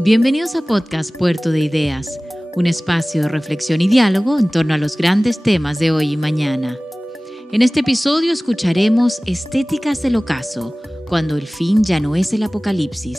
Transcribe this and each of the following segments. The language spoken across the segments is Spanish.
Bienvenidos a Podcast Puerto de Ideas, un espacio de reflexión y diálogo en torno a los grandes temas de hoy y mañana. En este episodio escucharemos Estéticas del Ocaso, cuando el fin ya no es el apocalipsis.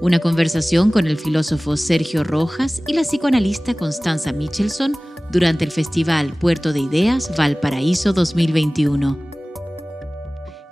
Una conversación con el filósofo Sergio Rojas y la psicoanalista Constanza Michelson durante el Festival Puerto de Ideas Valparaíso 2021.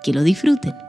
Que lo disfruten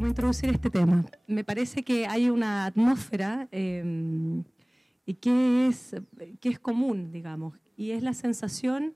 cómo introducir este tema. Me parece que hay una atmósfera y que es, que es común, digamos, y es la sensación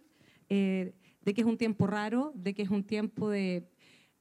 eh, de que es un tiempo raro, de que es un tiempo de,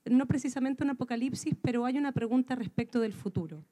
no precisamente un apocalipsis, pero hay una pregunta respecto del futuro.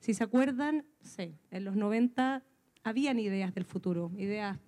Si se acuerdan, sí, en los 90 habían ideas del futuro, ideas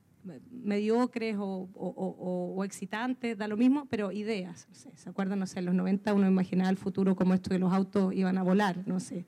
mediocres o, excitantes, da lo mismo, pero ideas. ¿Se acuerdan? No sé, en los 90 uno imaginaba el futuro como esto de los autos iban a volar, no sé.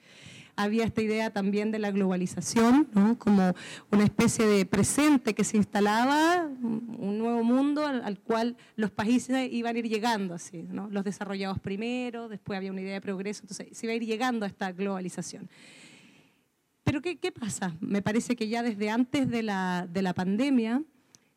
Había esta idea también de la globalización, ¿no? como una especie de presente que se instalaba, un nuevo mundo al, cual los países iban a ir llegando, así, ¿no? los desarrollados primero, después había una idea de progreso, entonces se iba a ir llegando a esta globalización. Pero ¿qué, ¿qué, pasa? Me parece que ya desde antes de la, de la pandemia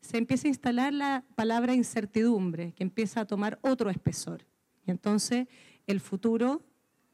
se empieza a instalar la palabra incertidumbre, que empieza a tomar otro espesor. Y entonces el futuro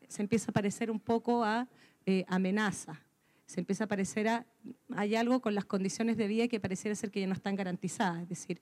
se empieza a parecer un poco a eh, amenaza, se empieza a parecer a, hay algo con las condiciones de vida que pareciera ser que ya no están garantizadas, es decir,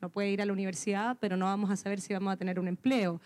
no puede ir a la universidad, pero no vamos a saber si vamos a tener un empleo.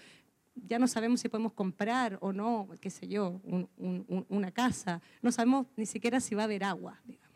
Ya no sabemos si podemos comprar o no, qué sé yo, una casa, no sabemos ni siquiera si va a haber agua, digamos.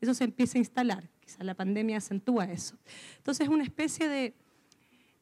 Eso se empieza a instalar, quizás la pandemia acentúa eso. Entonces es una especie de,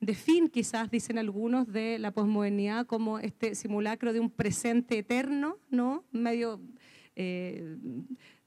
de fin, quizás dicen algunos, de la posmodernidad como este simulacro de un presente eterno, ¿no? Medio... Eh,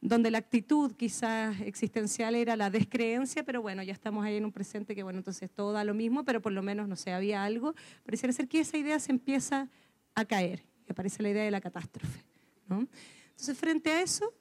donde la actitud quizás existencial era la descreencia, pero bueno, ya estamos ahí en un presente que, bueno, entonces todo da lo mismo, pero por lo menos, no sé, había algo. Pareciera ser que esa idea se empieza a caer, y aparece la idea de la catástrofe. ¿no? Entonces, frente a eso,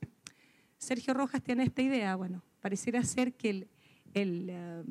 Sergio Rojas tiene esta idea, bueno, pareciera ser que el, eh,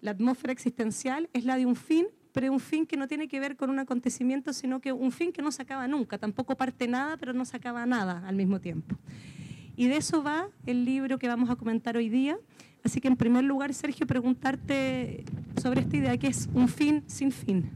la atmósfera existencial es la de un fin, pero un fin que no tiene que ver con un acontecimiento, sino que un fin que no se acaba nunca, tampoco parte nada, pero no se acaba nada al mismo tiempo. Y de eso va el libro que vamos a comentar hoy día. Así que en primer lugar, Sergio, preguntarte sobre esta idea que es un fin sin fin.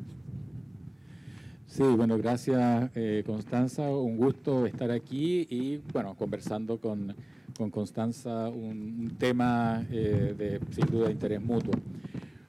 Sí, bueno, gracias eh, Constanza, un gusto estar aquí y bueno, conversando con, con Constanza un, tema eh, de sin duda interés mutuo.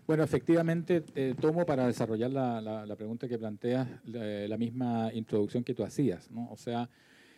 Bueno, efectivamente, eh, tomo para desarrollar la, la, pregunta que planteas la, misma introducción que tú hacías, ¿no? O sea,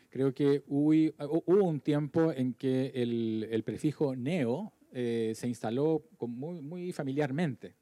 Creo que hubo, un tiempo en que el, prefijo neo eh, se instaló muy, muy familiarmente.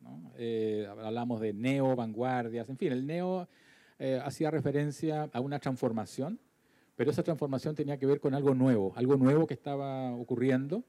Hablamos de neo, vanguardias, en fin, el neo hacía referencia a una transformación, pero esa transformación tenía que ver con algo nuevo, algo nuevo que estaba ocurriendo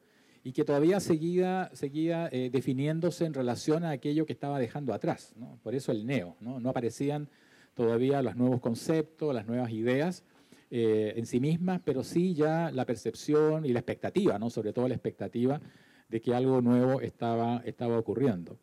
y que todavía seguía, seguía definiéndose en relación a aquello que estaba dejando atrás. Por eso el neo, ¿no? no aparecían todavía los nuevos conceptos, las nuevas ideas, eh, en sí mismas, pero sí ya la percepción y la expectativa, ¿no? sobre todo la expectativa de que algo nuevo estaba, estaba ocurriendo.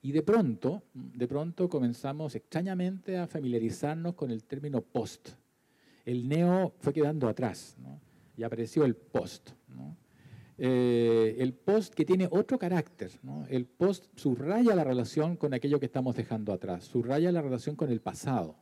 Y de pronto, de pronto comenzamos extrañamente a familiarizarnos con el término post. El neo fue quedando atrás y apareció el post. Eh, el post que tiene otro carácter. El post subraya la relación con aquello que estamos dejando atrás, subraya la relación con el pasado.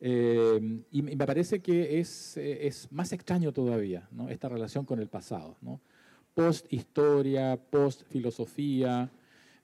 Eh, y me parece que es, eh, es más extraño todavía esta relación con el pasado. ¿no? Post-historia, post-filosofía,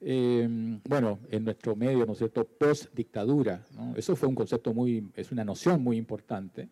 eh, bueno, en nuestro medio, ¿no es cierto?, post-dictadura. ¿no? Eso fue un concepto muy, es una noción muy importante.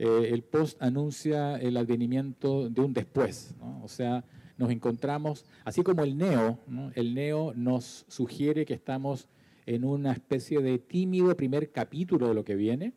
El post anuncia el advenimiento de un después, o sea, nos encontramos, así como el neo, el neo nos sugiere que estamos en una especie de tímido primer capítulo de lo que viene.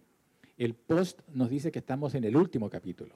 El post nos dice que estamos en el último capítulo.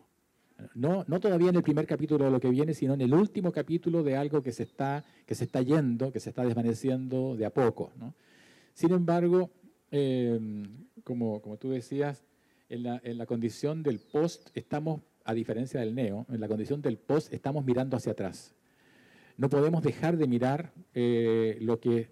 No, no todavía en el primer capítulo de lo que viene, sino en el último capítulo de algo que se está, que se está yendo, que se está desvaneciendo de a poco. Sin embargo, eh, como, como tú decías, en la, en la condición del post estamos, a diferencia del neo, en la condición del post estamos mirando hacia atrás. No podemos dejar de mirar eh, lo que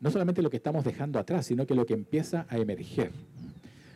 no solamente lo que estamos dejando atrás, sino que lo que empieza a emerger.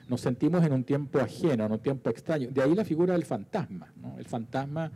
nos sentimos en un tiempo ajeno, en un tiempo extraño. De ahí la figura del fantasma. El fantasma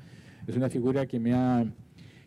es una figura que me, ha,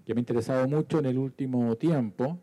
que me ha interesado mucho en el último tiempo.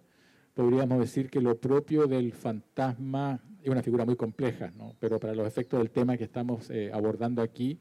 Podríamos decir que lo propio del fantasma es una figura muy compleja, pero para los efectos del tema que estamos eh, abordando aquí,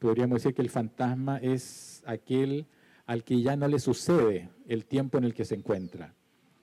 podríamos decir que el fantasma es aquel al que ya no le sucede el tiempo en el que se encuentra.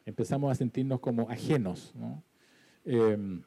Empezamos a sentirnos como ajenos. Em,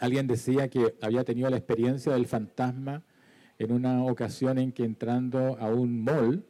alguien decía que había tenido la experiencia del fantasma en una ocasión en que entrando a un mall,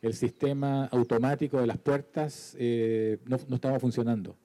el sistema automático de las puertas eh, no, estaba funcionando.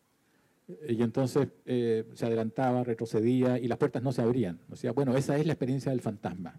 Y entonces eh, se adelantaba, retrocedía y las puertas no se abrían. O sea, bueno, esa es la experiencia del fantasma,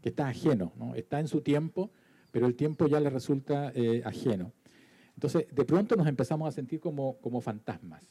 que está ajeno, ¿no? está en su tiempo, pero el tiempo ya le resulta eh, ajeno. Entonces, de pronto nos empezamos a sentir como, como fantasmas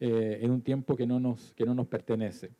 en un tiempo que no nos, que no nos pertenece.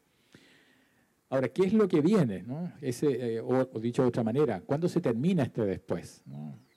Ahora, ¿qué es lo que viene? Ese, o, dicho de otra manera, ¿cuándo se termina este después?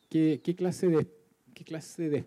¿Qué, clase de, ¿Qué clase de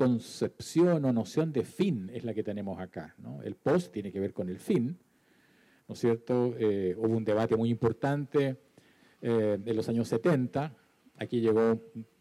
concepción o noción de fin es la que tenemos acá? El post tiene que ver con el fin, ¿no es cierto? Eh, hubo un debate muy importante eh, en los años 70, aquí llegó,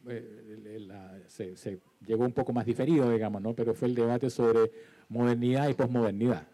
eh, se, llegó un poco más diferido, digamos, ¿no? pero fue el debate sobre modernidad y posmodernidad.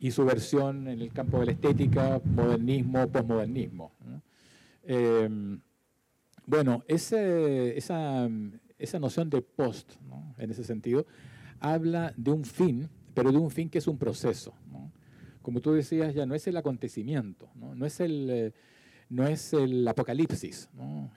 Y su versión en el campo de la estética, modernismo, posmodernismo. Bueno, esa, noción de post, en ese sentido, habla de un fin, pero de un fin que es un proceso. Como tú decías, ya no es el acontecimiento, no, es, el, eh, no es el apocalipsis,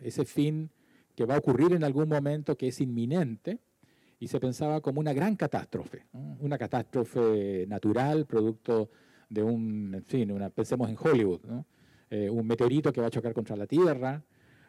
ese fin que va a ocurrir en algún momento que es inminente y se pensaba como una gran catástrofe, una catástrofe natural, producto de un, en fin, una, pensemos en Hollywood, eh, un meteorito que va a chocar contra la Tierra,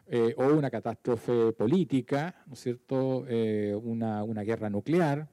eh, o una catástrofe política, ¿no es cierto? Eh, una, guerra nuclear.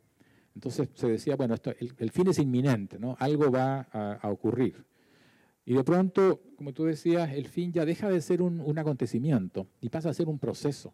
Entonces se decía, bueno, el, fin es inminente, ¿no? algo va a, ocurrir. Y de pronto, como tú decías, el fin ya deja de ser un, acontecimiento y pasa a ser un proceso.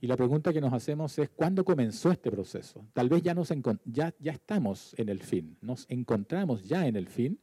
Y la pregunta que nos hacemos es, ¿cuándo comenzó este proceso? Tal vez ya, nos ya, ya estamos en el fin, nos encontramos ya en el fin,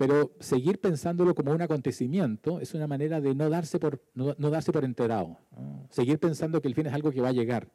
pero seguir pensándolo como un acontecimiento es una manera de no darse por, no, darse por enterado. Seguir pensando que el fin es algo que va a llegar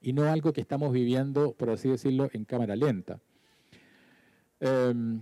y no algo que estamos viviendo, por así decirlo, en cámara lenta. Em,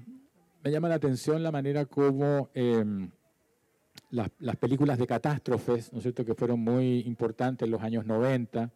me llama la atención la manera como em, las, películas de catástrofes, ¿no es cierto?, que fueron muy importantes en los años 90,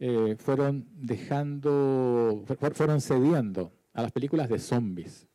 eh, fueron dejando, fueron cediendo a las películas de zombies.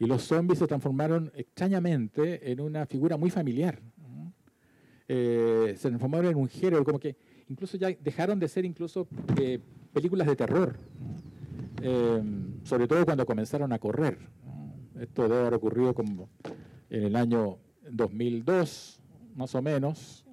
Y los zombies se transformaron extrañamente en una figura muy familiar. Eh, se transformaron en un género, como que incluso ya dejaron de ser incluso eh, películas de terror, eh, sobre todo cuando comenzaron a correr. Esto debe haber ocurrido como en el año 2002, más o menos.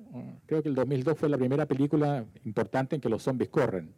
Creo que el 2002 fue la primera película importante en que los zombies corren.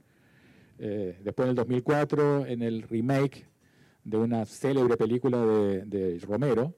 después en el 2004, en el remake de una célebre película de, Romero.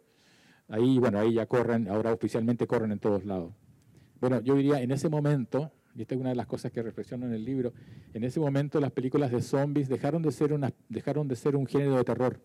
Ahí, bueno, ahí ya corren, ahora oficialmente corren en todos lados. Bueno, yo diría, en ese momento, y esta es una de las cosas que reflexiono en el libro, en ese momento las películas de zombies dejaron de ser, una, dejaron de ser un género de terror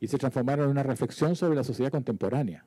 y se transformaron en una reflexión sobre la sociedad contemporánea.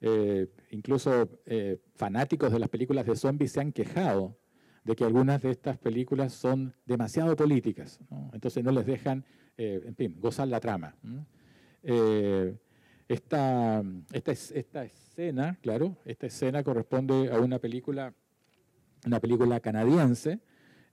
Eh, incluso eh, fanáticos de las películas de zombies se han quejado de que algunas de estas películas son demasiado políticas, entonces no les dejan eh, en fin, gozar la trama. Eh, esta, escena, claro, esta escena corresponde a una película, una película canadiense,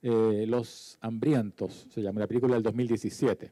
eh, Los Hambrientos, se llama, la película del 2017.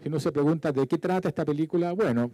Si uno se pregunta de qué trata esta película, bueno,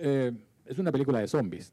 es una película de zombies.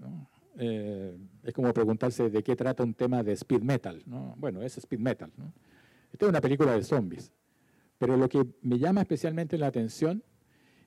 es como preguntarse de qué trata un tema de speed metal. Bueno, es speed metal. Esta es una película de zombies. Pero lo que me llama especialmente la atención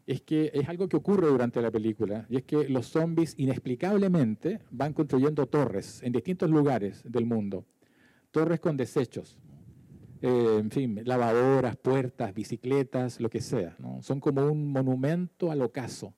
es que es algo que ocurre durante la película, y es que los zombies inexplicablemente van construyendo torres en distintos lugares del mundo, torres con desechos, eh, en fin, lavadoras, puertas, bicicletas, lo que sea. Son como un monumento al ocaso.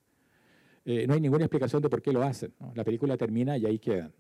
Eh, no hay ninguna explicación de por qué lo hacen. La película termina y ahí quedan.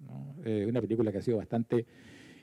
Eh, una película que ha sido bastante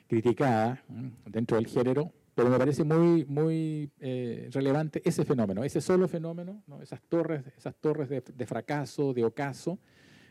criticada dentro del género, pero me parece muy, muy eh, relevante ese fenómeno, ese solo fenómeno, esas torres, esas torres de, fracaso, de ocaso,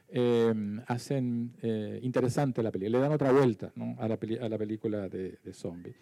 eh, hacen eh, interesante la película, le dan otra vuelta a, la película de, de zombie.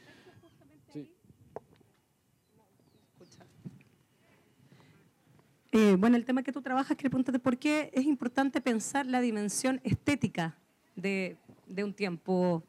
bueno, el tema que tú trabajas, quiero preguntarte por qué es importante pensar la dimensión estética de, de un tiempo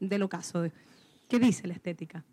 del ocaso. ¿Qué dice la estética?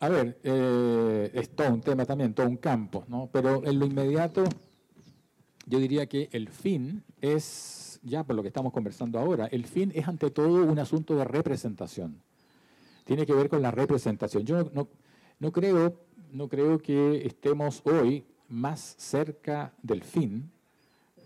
A ver, eh, es todo un tema también, todo un campo, ¿no? Pero en lo inmediato, yo diría que el fin es, ya por lo que estamos conversando ahora, el fin es ante todo un asunto de representación. Tiene que ver con la representación. Yo no, creo, no creo que estemos hoy más cerca del fin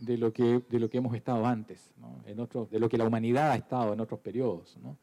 de lo que, de lo que hemos estado antes, en otros, de lo que la humanidad ha estado en otros periodos. ¿no?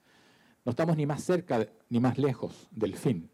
no estamos ni más cerca ni más lejos del fin.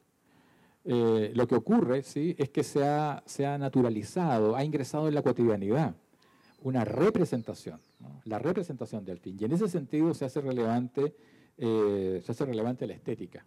Eh, lo que ocurre ¿sí? es que se ha, se ha, naturalizado, ha ingresado en la cotidianidad una representación, la representación del fin. Y en ese sentido se hace relevante, eh, se hace relevante la estética.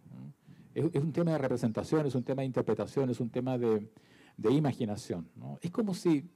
Es, un tema de representación, es un tema de interpretación, es un tema de, de imaginación. Es, como si,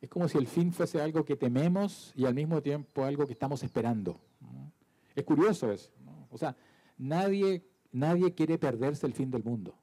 es como si el fin fuese algo que tememos y al mismo tiempo algo que estamos esperando. Es curioso eso. O sea, nadie, nadie quiere perderse el fin del mundo.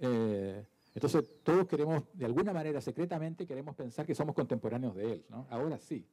Eh, entonces, todos queremos, de alguna manera, secretamente, queremos pensar que somos contemporáneos de él. Ahora sí.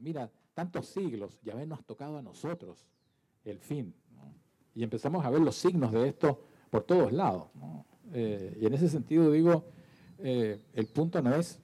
Mira, tantos siglos, ya nos tocado a nosotros el fin. Y empezamos a ver los signos de esto por todos lados. Eh, y en ese sentido digo, eh, el punto no es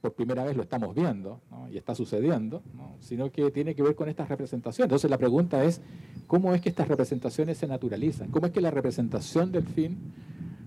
por primera vez lo estamos viendo y está sucediendo, sino que tiene que ver con estas representaciones. Entonces la pregunta es, ¿cómo es que estas representaciones se naturalizan? ¿Cómo es que la representación del fin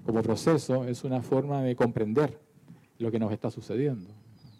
como proceso es una forma de comprender lo que nos está sucediendo?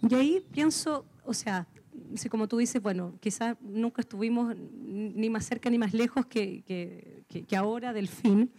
Y ahí pienso, o sea, si como tú dices, bueno, quizás nunca estuvimos ni más cerca ni más lejos que, que ahora del fin.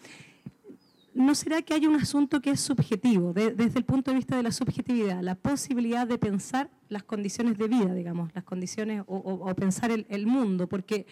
¿no será que hay un asunto que es subjetivo, desde el punto de vista de la subjetividad, la posibilidad de pensar las condiciones de vida, digamos, las condiciones o, pensar el, mundo? Porque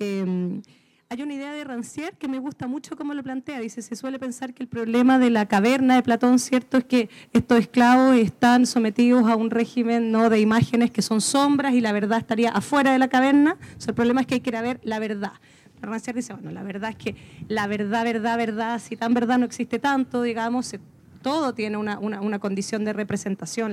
em, hay una idea de Rancière que me gusta mucho como lo plantea. Dice, se suele pensar que el problema de la caverna de Platón, ¿cierto?, es que estos esclavos están sometidos a un régimen ¿no? de imágenes que son sombras y la verdad estaría afuera de la caverna. el problema es que hay que ver la verdad. Rancière dice, bueno, la verdad es que la verdad, verdad, verdad, si tan verdad no existe tanto, digamos, todo tiene una, una, condición de representación,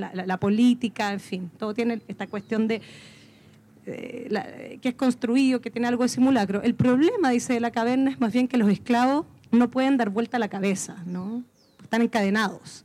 la, política, en fin, todo tiene esta cuestión de que es construido, que tiene algo de simulacro. El problema, dice de la caverna, es más bien que los esclavos no pueden dar vuelta a la cabeza, ¿no? Están encadenados.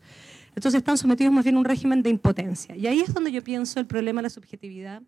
Entonces están sometidos más bien a un régimen de impotencia. Y ahí es donde yo pienso el problema de la subjetividad.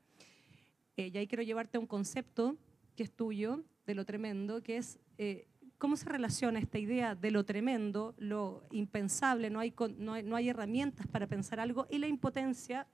Eh, y ahí quiero llevarte a un concepto que es tuyo, de lo tremendo, que es eh, cómo se relaciona esta idea de lo tremendo, lo impensable, no hay, no hay, herramientas para pensar algo, y la impotencia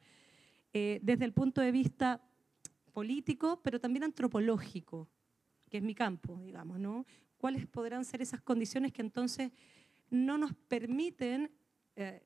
eh, desde el punto de vista político, pero también antropológico, que es mi campo, digamos, ¿no? ¿Cuáles podrán ser esas condiciones que entonces no nos permiten eh,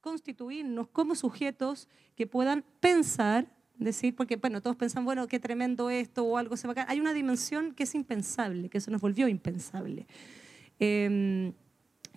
constituirnos como sujetos que puedan pensar decir, porque bueno, todos pensan, bueno, qué tremendo esto o algo se va a caer. Hay una dimensión que es impensable, que se nos volvió impensable. Em,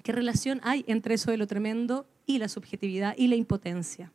¿Qué relación hay entre eso de lo tremendo y la subjetividad y la impotencia?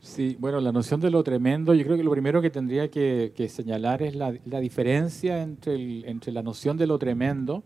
Sí, bueno, la noción de lo tremendo, yo creo que lo primero que tendría que, señalar es la, diferencia entre, la noción de lo tremendo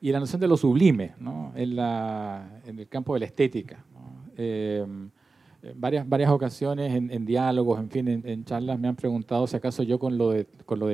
y la noción de lo sublime, ¿no? en, la, el campo de la estética. Em, varias, ocasiones en, diálogos, en fin, en, charlas me han preguntado si acaso yo con lo de,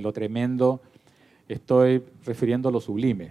lo, tremendo estoy refiriendo a lo sublime.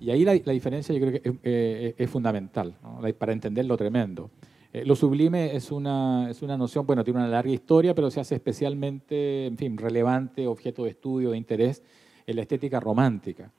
Y ahí la, diferencia yo creo que es, eh, fundamental para entender lo tremendo. Eh, lo sublime es una, es una noción, bueno, tiene una larga historia, pero se hace especialmente, en fin, relevante, objeto de estudio, de interés en la estética romántica.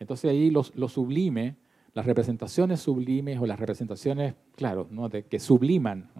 Entonces ahí lo, lo sublime, las representaciones sublimes o las representaciones, claro, ¿no? de, que subliman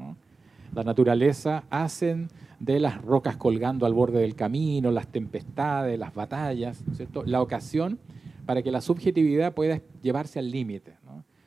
la naturaleza, hacen de las rocas colgando al borde del camino, las tempestades, las batallas, la ocasión para que la subjetividad pueda llevarse al límite,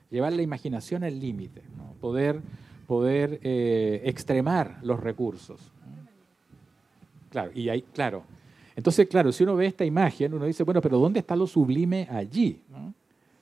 llevar la imaginación al límite, poder, poder eh, extremar los recursos. Claro, y ahí, claro. Entonces, claro, si uno ve esta imagen, uno dice, bueno, pero ¿dónde está lo sublime allí?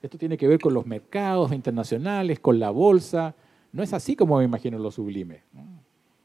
Esto tiene que ver con los mercados internacionales, con la bolsa. No es así como me imagino lo sublime.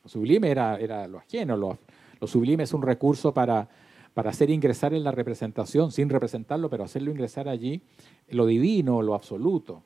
Lo sublime era, era lo ajeno, lo, lo sublime es un recurso para, para hacer ingresar en la representación, sin representarlo, pero hacerlo ingresar allí, lo divino, lo absoluto.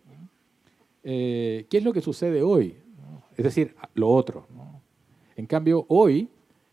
Eh, ¿Qué es lo que sucede hoy? Es decir, lo otro. En cambio, hoy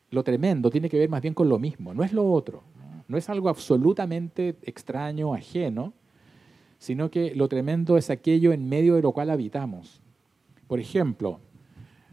lo tremendo tiene que ver más bien con lo mismo, no es lo otro, no es algo absolutamente extraño, ajeno, sino que lo tremendo es aquello en medio de lo cual habitamos. Por ejemplo,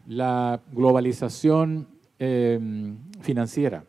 la globalización em, financiera.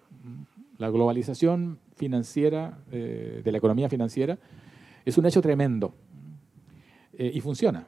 La globalización financiera, eh, de la economía financiera, es un hecho tremendo eh, y funciona.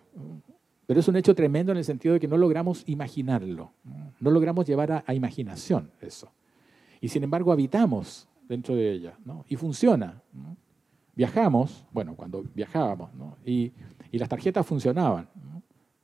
Pero es un hecho tremendo en el sentido de que no logramos imaginarlo, no logramos llevar a, imaginación eso. Y sin embargo habitamos dentro de ella y funciona. Viajamos, bueno, cuando viajábamos, y, y, las tarjetas funcionaban.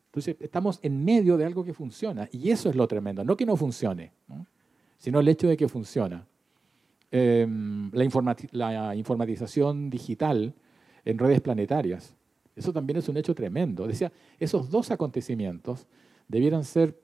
Entonces estamos en medio de algo que funciona y eso es lo tremendo, no que no funcione, sino el hecho de que funciona. Em, la, informatización digital en redes planetarias. Eso también es un hecho tremendo. Decía, esos dos acontecimientos debieran ser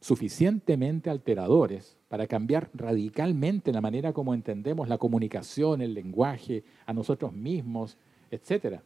suficientemente alteradores para cambiar radicalmente la manera como entendemos la comunicación, el lenguaje, a nosotros mismos, etc.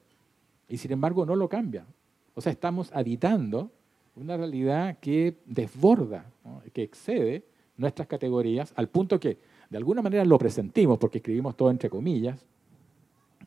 Y sin embargo no lo cambia. O sea, estamos habitando una realidad que desborda, que excede nuestras categorías, al punto que de alguna manera lo presentimos, porque escribimos todo entre comillas,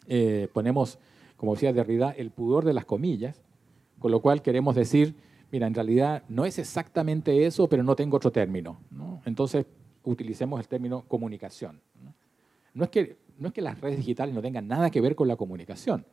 eh, ponemos, como decía Derrida, el pudor de las comillas, con lo cual queremos decir, mira, en realidad no es exactamente eso, pero no tengo otro término. Entonces, utilicemos el término comunicación. ¿no? es que, no es que las redes digitales no tengan nada que ver con la comunicación,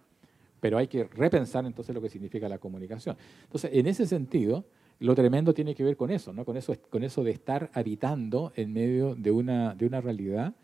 pero hay que repensar entonces lo que significa la comunicación. Entonces, en ese sentido, lo tremendo tiene que ver con eso, ¿no? con, eso con eso de estar habitando en medio de una, de una realidad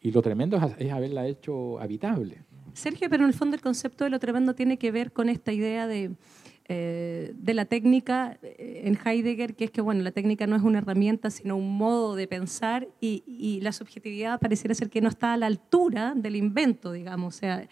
y lo tremendo es, haberla hecho habitable. Sergio, pero en el fondo el concepto de lo tremendo tiene que ver con esta idea de, eh, de la técnica eh, en Heidegger, que es que bueno, la técnica no es una herramienta, sino un modo de pensar y, y la subjetividad pareciera ser que no está a la altura del invento, digamos. O sea,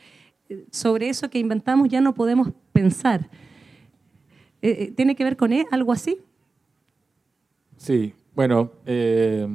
sobre eso que inventamos ya no podemos pensar. Eh, eh, ¿Tiene que ver con él, algo así? Sí, bueno, eh,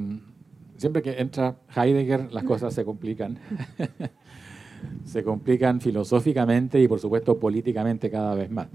siempre que entra Heidegger las cosas se complican. se complican filosóficamente y por supuesto políticamente cada vez más.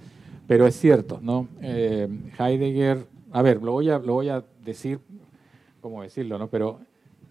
Pero es cierto, ¿no? Heidegger, a ver, lo voy a, lo voy a decir, ¿cómo decirlo? No? Pero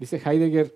dice Heidegger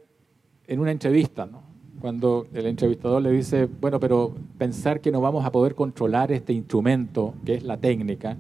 en una entrevista, ¿no? cuando el entrevistador le dice, bueno, pero pensar que no vamos a poder controlar este instrumento, que es la técnica,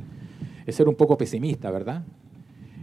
es ser un poco pesimista, ¿verdad?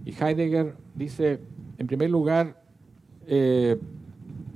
Y Heidegger dice, en primer lugar, eh,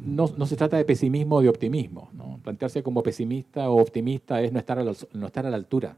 no, se trata de pesimismo o de optimismo. Plantearse como pesimista o optimista es no estar, a la, no estar a la altura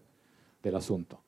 del asunto,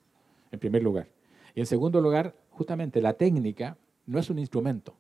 en primer lugar. Y en segundo lugar, justamente la técnica no es un instrumento.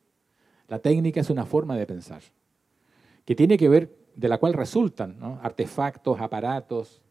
La técnica es una forma de pensar que tiene que ver, de la cual resultan artefactos, aparatos,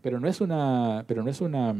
pero, no es una, pero no, es una,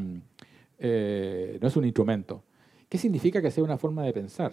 eh, no es un instrumento. ¿Qué significa que sea una forma de pensar?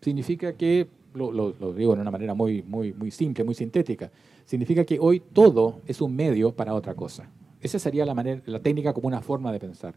Significa que, lo, digo de una manera muy, muy, muy simple, muy sintética, significa que hoy todo es un medio para otra cosa. Esa sería la, manera, la técnica como una forma de pensar.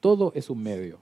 Todo es un medio.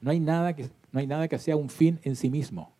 No, hay, nada que, no hay nada que sea un fin en sí mismo.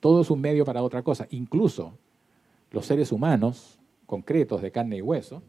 Todo es un medio para otra cosa. Incluso los seres humanos, concretos de carne y hueso,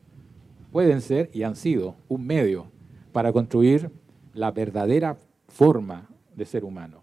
pueden ser y han sido un medio para construir la verdadera forma de ser humano.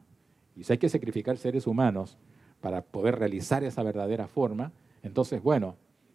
Y si hay que sacrificar seres humanos para poder realizar esa verdadera forma, entonces, bueno,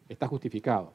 está justificado.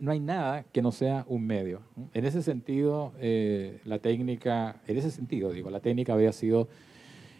¿no? Hay nada que no sea un medio. En ese sentido, eh, la técnica, en ese sentido, digo, la técnica había sido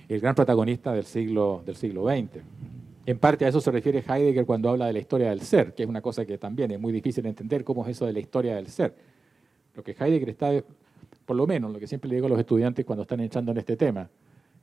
el gran protagonista del siglo, del siglo XX. En parte a eso se refiere Heidegger cuando habla de la historia del ser, que es una cosa que también es muy difícil de entender cómo es eso de la historia del ser. Lo que Heidegger está, por lo menos lo que siempre le digo a los estudiantes cuando están entrando en este tema,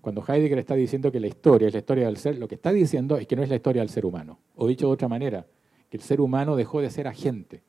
cuando Heidegger está diciendo que la historia es la historia del ser, lo que está diciendo es que no es la historia del ser humano. O dicho de otra manera, que el ser humano dejó de ser agente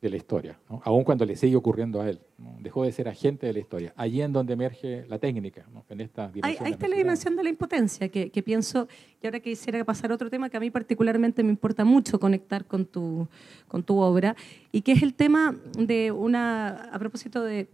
de la historia, ¿no? aun cuando le sigue ocurriendo a él. Dejó de ser agente de la historia. Allí en donde emerge la técnica, en esta Ahí, ahí está la dimensión de la impotencia, que, que, pienso, y ahora quisiera pasar a otro tema que a mí particularmente me importa mucho conectar con tu, con tu obra, y que es el tema de una, a propósito de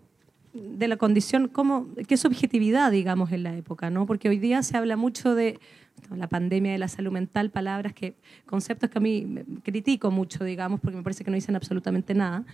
de la condición, cómo, qué subjetividad, digamos, en la época, ¿no? Porque hoy día se habla mucho de la pandemia de la salud mental, palabras que, conceptos que a mí critico mucho, digamos, porque me parece que no dicen absolutamente nada.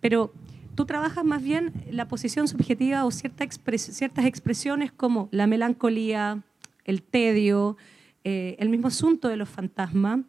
Pero tú trabajas más bien la posición subjetiva o cierta ciertas expresiones como la melancolía, el tedio, eh, el mismo asunto de los fantasmas,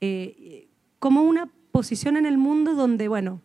eh, como una posición en el mundo donde, bueno,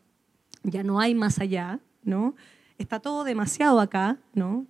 ya no hay más allá, ¿no? Está todo demasiado acá, ¿no?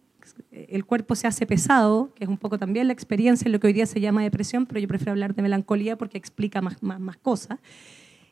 el cuerpo se hace pesado, que es un poco también la experiencia en lo que hoy día se llama depresión, pero yo prefiero hablar de melancolía porque explica más, más, cosas.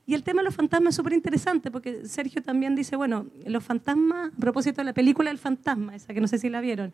Y el tema de los fantasmas es súper interesante porque Sergio también dice, bueno, los fantasmas, a propósito de la película El fantasma, esa que no sé si la vieron,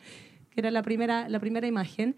que era la primera, la primera imagen,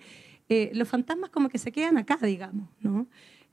eh, los fantasmas como que se quedan acá, digamos, ¿no?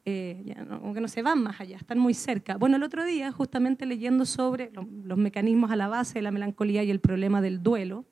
Eh, como que no se van más allá, están muy cerca. Bueno, el otro día, justamente leyendo sobre los mecanismos a la base de la melancolía y el problema del duelo,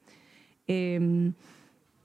Em,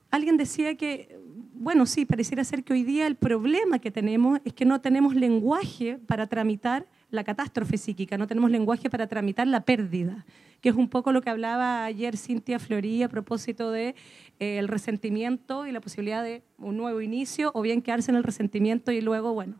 alguien decía que, bueno, sí, pareciera ser que hoy día el problema que tenemos es que no tenemos lenguaje para tramitar la catástrofe psíquica, no tenemos lenguaje para tramitar la pérdida, que es un poco lo que hablaba ayer Cintia Florí a propósito de eh, el resentimiento y la posibilidad de un nuevo inicio, o bien quedarse en el resentimiento y luego, bueno,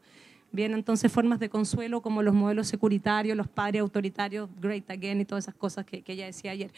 vienen entonces formas de consuelo como los modelos securitarios, los padres autoritarios, Great Again y todas esas cosas que, que ella decía ayer.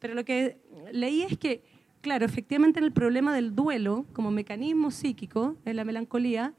Pero lo que leí es que, claro, efectivamente en el problema del duelo, como mecanismo psíquico, en la melancolía,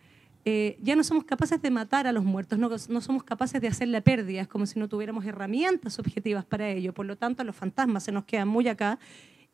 eh, ya no somos capaces de matar a los muertos, no, no, somos capaces de hacer la pérdida, es como si no tuviéramos herramientas objetivas para ello. Por lo tanto, los fantasmas se nos quedan muy acá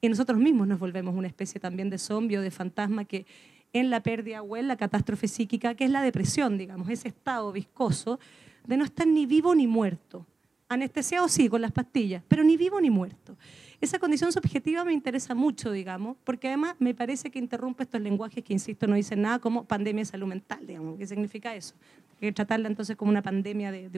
y nosotros mismos nos volvemos una especie también de zombie o de fantasma que en la pérdida o en la catástrofe psíquica, que es la depresión, digamos, ese estado viscoso de no estar ni vivo ni muerto. Anestesiado sí, con las pastillas, pero ni vivo ni muerto. Esa condición subjetiva me interesa mucho, digamos, porque además me parece que interrumpe estos lenguajes que, insisto, no dicen nada como pandemia de salud mental, digamos. ¿Qué significa eso? ¿Que tratarla entonces como una pandemia de,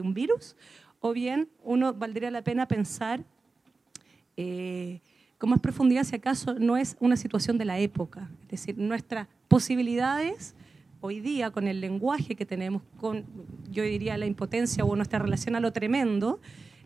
un virus? O bien, uno valdría la pena pensar eh, con más profundidad si acaso no es una situación de la época. Es decir, nuestras posibilidades hoy día con el lenguaje que tenemos, con, yo diría, la impotencia o nuestra relación a lo tremendo,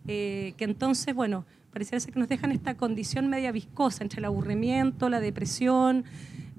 eh, que entonces, bueno, pareciera ser que nos dejan esta condición media viscosa entre el aburrimiento, la depresión.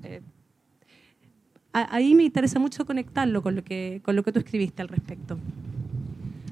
Eh, ahí me interesa mucho conectarlo con lo, que, con lo que tú escribiste al respecto.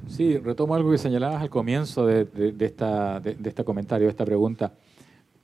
Sí, retomo algo que señalabas al comienzo de, esta, de, este comentario, de esta pregunta.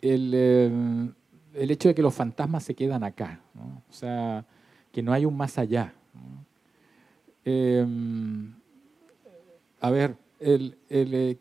El, eh, el, hecho de que los fantasmas se quedan acá, o sea, que no hay un más allá. Eh, a ver, el, eh,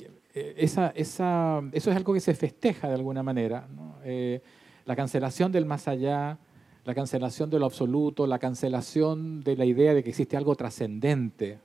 esa, esa, eso es algo que se festeja de alguna manera. Eh, la cancelación del más allá, la cancelación de lo absoluto, la cancelación de la idea de que existe algo trascendente.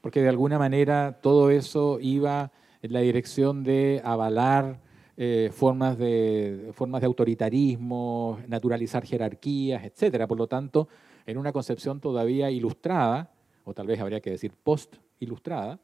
Porque de alguna manera todo eso iba en la dirección de avalar eh, formas, de, formas de autoritarismo, naturalizar jerarquías, etc. Por lo tanto, en una concepción todavía ilustrada, o tal vez habría que decir post-ilustrada,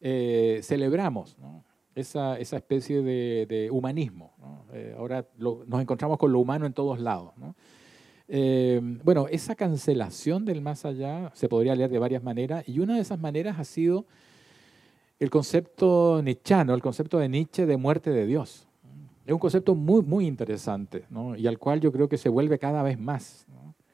eh, celebramos esa, esa, especie de, humanismo. Eh, ahora nos encontramos con lo humano en todos lados. Bueno, esa cancelación del más allá se podría leer de varias maneras y una de esas maneras ha sido el concepto nichano, el concepto de Nietzsche de muerte de Dios. Es un concepto muy, muy interesante y al cual yo creo que se vuelve cada vez más.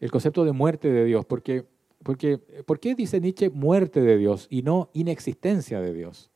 El concepto de muerte de Dios, porque porque, ¿Por qué dice Nietzsche muerte de Dios y no inexistencia de Dios?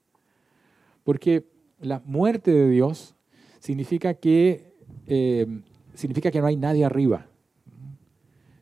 Porque la muerte de Dios significa que, eh, significa que no hay nadie arriba.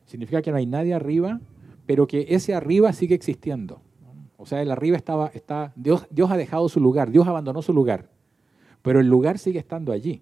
Significa que no hay nadie arriba, pero que ese arriba sigue existiendo. O sea, el arriba estaba, está, Dios, Dios ha dejado su lugar, Dios abandonó su lugar, pero el lugar sigue estando allí.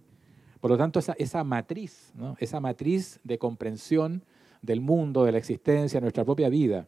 Por lo tanto, esa, esa matriz, esa matriz de comprensión del mundo, de la existencia, de nuestra propia vida,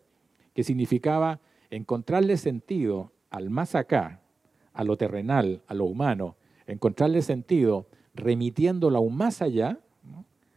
que significaba encontrarle sentido al más acá, a lo terrenal, a lo humano, encontrarle sentido remitiéndolo aún más allá,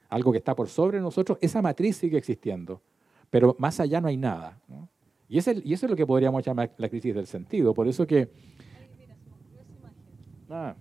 algo que está por sobre nosotros, esa matriz sigue existiendo, pero más allá no hay nada. Y, y eso es lo que podríamos llamar la crisis del sentido. Por eso que Ah.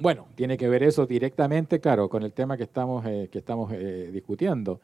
Bueno, tiene que ver eso directamente, claro, con el tema que estamos, eh, que estamos eh, discutiendo.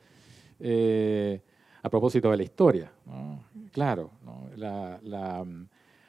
Eh, a propósito de la historia, claro, la,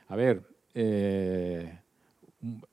a ver, un,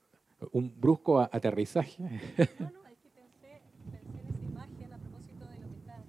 un, brusco aterrizaje. No, no, es que pensé, pensé en esa imagen a propósito de lo que está.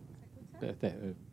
¿Se escucha?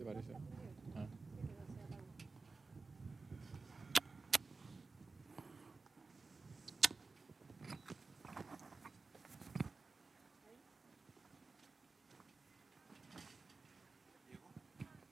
Este, Ah.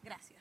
Gracias.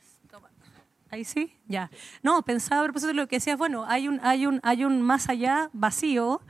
Ahí sí, ya. No, pensaba a propósito de lo que decías, bueno, hay un, hay un, hay un más allá vacío.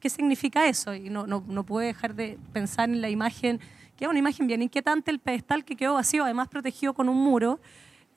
¿Qué significa eso? Y no, no, no puedo dejar de pensar en la imagen Queda una imagen bien inquietante el pedestal que quedó vacío, además protegido con un muro,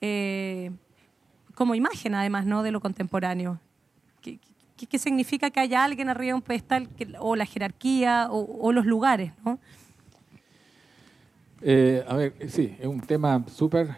eh, como imagen además ¿no? de lo contemporáneo. ¿Qué, qué, significa que haya alguien arriba de un pedestal o la jerarquía o, los lugares? ¿no? Eh, a ver, sí, es un tema súper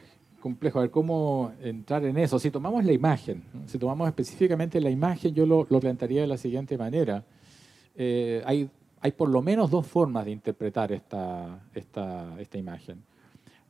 complejo. A ver, ¿cómo entrar en eso? Si tomamos la imagen, si tomamos específicamente la imagen, yo lo, plantearía de la siguiente manera. Eh, hay hay por lo menos dos formas de interpretar esta, esta, esta imagen.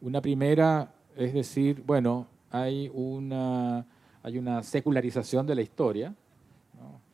Una primera es decir, bueno, hay una, hay una secularización de la historia,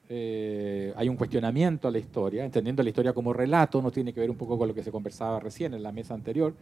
eh, hay un cuestionamiento a la historia, entendiendo la historia como relato, no tiene que ver un poco con lo que se conversaba recién en la mesa anterior,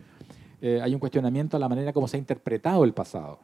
eh, hay un cuestionamiento a la manera como se ha interpretado el pasado.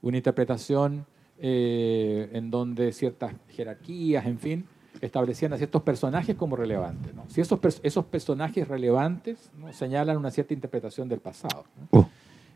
Una interpretación eh, en donde ciertas jerarquías, en fin, establecían a ciertos personajes como relevantes. Si esos, esos personajes relevantes señalan una cierta interpretación del pasado. Oh.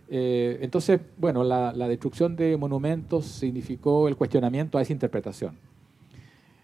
Eh, entonces, bueno, la, destrucción de monumentos significó el cuestionamiento a esa interpretación.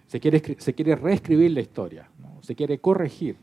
Se quiere, se quiere reescribir la historia, se quiere corregir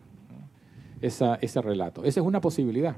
ese relato. Esa es una posibilidad.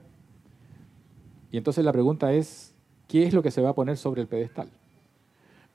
Y entonces la pregunta es, ¿qué es lo que se va a poner sobre el pedestal?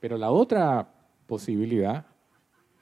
Pero la otra posibilidad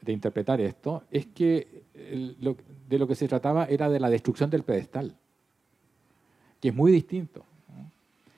de interpretar esto es que de lo que se trataba era de la destrucción del pedestal, que es muy distinto.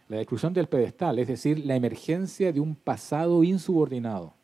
La destrucción del pedestal, es decir, la emergencia de un pasado insubordinado.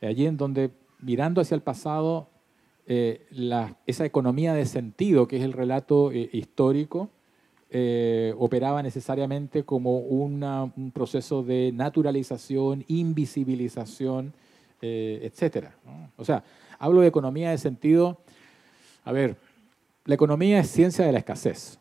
Allí en donde, mirando hacia el pasado, eh, esa economía de sentido, que es el relato eh, histórico, eh, operaba necesariamente como un proceso de naturalización, invisibilización, eh, etcétera. O sea, hablo de economía de sentido, a ver, la economía es ciencia de la escasez.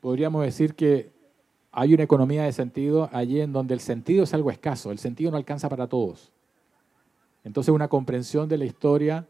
Podríamos decir que hay una economía de sentido allí en donde el sentido es algo escaso, el sentido no alcanza para todos. Entonces una comprensión de la historia,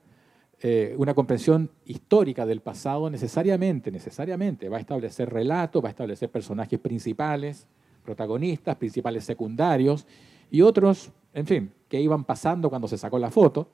eh, una comprensión histórica del pasado necesariamente, necesariamente va a establecer relatos, va a establecer personajes principales, protagonistas, principales secundarios y otros, en fin, que iban pasando cuando se sacó la foto,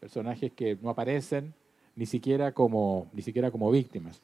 personajes que no aparecen ni siquiera como, ni siquiera como víctimas.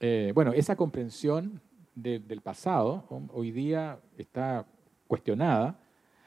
Eh, bueno, esa comprensión del pasado hoy día está cuestionada,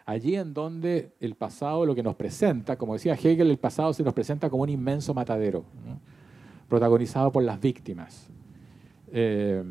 allí en donde el pasado lo que nos presenta, como decía Hegel, el pasado se nos presenta como un inmenso matadero, protagonizado por las víctimas. Eh,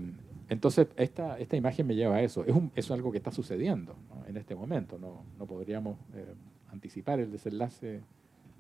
entonces, esta, esta imagen me lleva a eso. Es, un, es algo que está sucediendo en este momento. No, no podríamos eh, anticipar el desenlace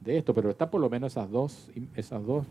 de esto, pero está por lo menos esas dos, esas dos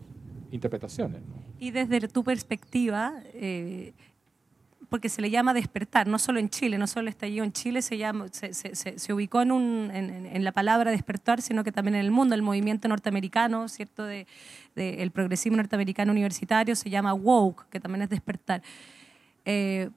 interpretaciones. Y desde tu perspectiva, eh, porque se le llama despertar, no solo en Chile, no solo estallido en Chile, se, llama, se, se, se ubicó en, un, en, en, la palabra despertar, sino que también en el mundo, el movimiento norteamericano, ¿cierto? De, de, el progresismo norteamericano universitario se llama woke, que también es despertar. Eh,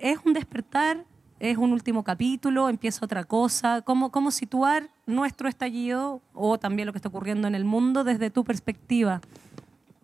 ¿Es un despertar? ¿Es un último capítulo? ¿Empieza otra cosa? ¿Cómo, ¿Cómo situar nuestro estallido o también lo que está ocurriendo en el mundo desde tu perspectiva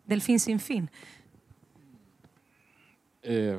del fin sin fin? Eh,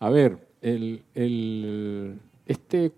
a ver, este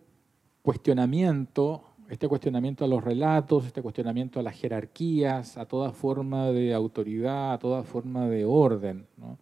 cuestionamiento, este cuestionamiento a los relatos, este cuestionamiento a las jerarquías, a toda forma de autoridad, a toda forma de orden, ¿no?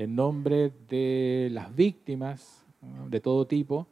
En nombre de las víctimas de todo tipo,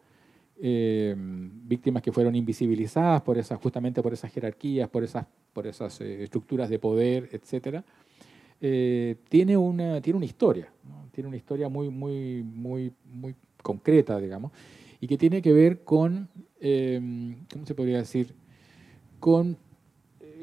eh, víctimas que fueron invisibilizadas por esas, justamente por esas jerarquías, por esas, por esas eh, estructuras de poder, etc., eh, tiene, una, tiene una historia, tiene una historia muy, muy, muy, muy concreta, digamos, y que tiene que ver con, em, ¿cómo se podría decir? Con,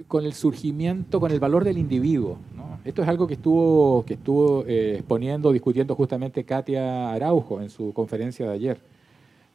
con el surgimiento, con el valor del individuo. Esto es algo que estuvo, que estuvo eh, exponiendo, discutiendo justamente Katia Araujo en su conferencia de ayer.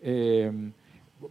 Em,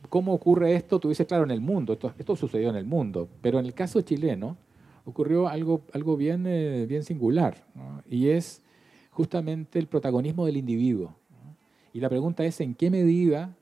¿Cómo ocurre esto? Tú dices, claro, en el mundo, esto, esto sucedió en el mundo, pero en el caso chileno ocurrió algo, algo bien, eh, bien singular, y es justamente el protagonismo del individuo. Y la pregunta es, ¿en qué medida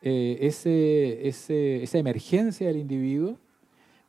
eh, ese, esa emergencia del individuo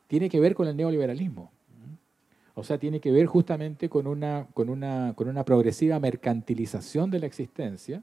tiene que ver con el neoliberalismo? O sea, tiene que ver justamente con una, con una, con una progresiva mercantilización de la existencia,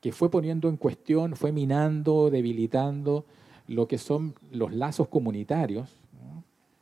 que fue poniendo en cuestión, fue minando, debilitando lo que son los lazos comunitarios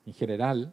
en general,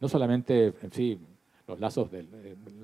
no solamente, en fin, los lazos de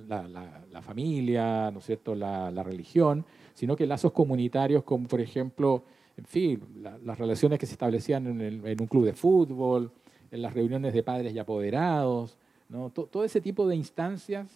la, familia, ¿no cierto?, la, religión, sino que lazos comunitarios como, por ejemplo, en fin, las relaciones que se establecían en, un club de fútbol, en las reuniones de padres y apoderados, ¿no? todo ese tipo de instancias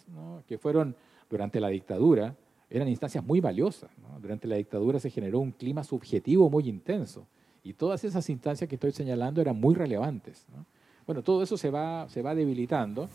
que fueron durante la dictadura, eran instancias muy valiosas. Durante la dictadura se generó un clima subjetivo muy intenso y todas esas instancias que estoy señalando eran muy relevantes. Bueno, todo eso se va, se va debilitando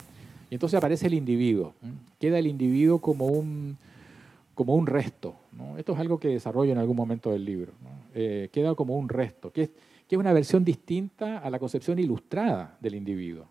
y entonces aparece el individuo. Queda el individuo como un, como un resto. Esto es algo que desarrollo en algún momento del libro. Eh, queda como un resto, que es una versión distinta a la concepción ilustrada del individuo.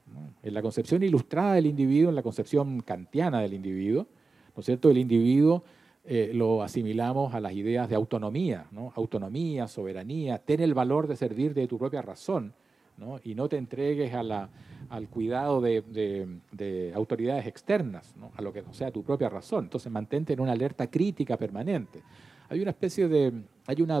En la concepción ilustrada del individuo, en la concepción kantiana del individuo, ¿no es cierto? El individuo eh, lo asimilamos a las ideas de autonomía, ¿no? autonomía, soberanía, ten el valor de servir de tu propia razón ¿no? y no te entregues a la, al cuidado de, autoridades externas, ¿no? a lo que no sea tu propia razón. Entonces mantente en una alerta crítica permanente. Hay una especie de, hay una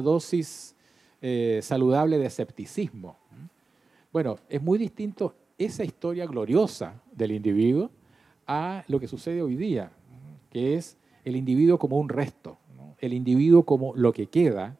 dosis eh, saludable de escepticismo. Bueno, es muy distinto esa historia gloriosa del individuo a lo que sucede hoy día, que es el individuo como un resto, el individuo como lo que queda,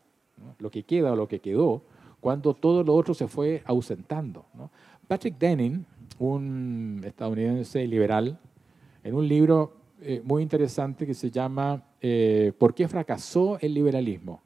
lo que queda o lo que quedó, cuando todo lo otro se fue ausentando. Patrick Denning, un estadounidense liberal, en un libro eh, muy interesante que se llama eh, ¿Por qué fracasó el liberalismo?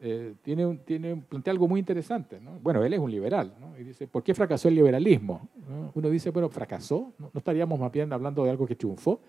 Eh, tiene, tiene, plantea algo muy interesante. Bueno, él es un liberal, y dice, ¿por qué fracasó el liberalismo? Uno dice, bueno, fracasó, ¿no? estaríamos más bien hablando de algo que triunfó?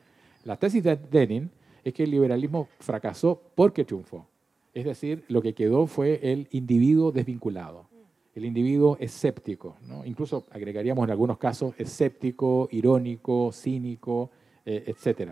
La tesis de Denning es que el liberalismo fracasó porque triunfó. Es decir, lo que quedó fue el individuo desvinculado, el individuo escéptico. Incluso agregaríamos en algunos casos escéptico, irónico, cínico, eh, etc.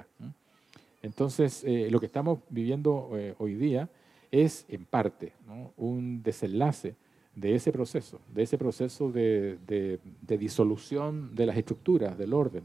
Entonces, eh, lo que estamos viviendo eh, hoy día es, en parte, un desenlace de ese proceso, de ese proceso de disolución de las estructuras, del orden.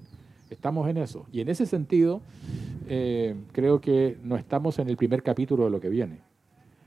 Estamos en eso. Y en ese sentido, eh, creo que no estamos en el primer capítulo de lo que viene.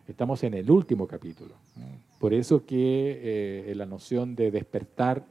Estamos en el último capítulo. Por eso que eh, la noción de despertar,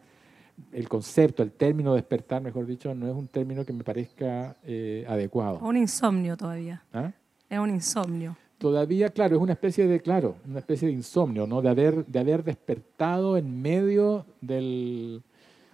el concepto, el término despertar, mejor dicho, no es un término que me parezca eh, adecuado. Un insomnio todavía. ¿Ah? Es un insomnio. Todavía, claro, es una especie de, claro, una especie de insomnio, ¿no? De haber, de haber despertado en medio del,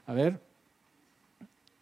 a ver,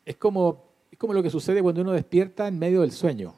es como es como lo que sucede cuando uno despierta en medio del sueño.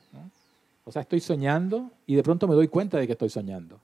O sea, estoy soñando y de pronto me doy cuenta de que estoy soñando.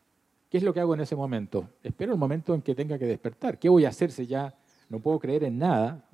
¿Qué es lo que hago en ese momento? Espero el momento en que tenga que despertar. ¿Qué voy a hacer si ya no puedo creer en nada?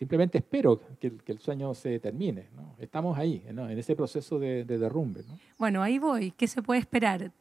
Simplemente espero que, el sueño se termine. Estamos ahí, en ese proceso de, derrumbe. Bueno, ahí voy. ¿Qué se puede esperar?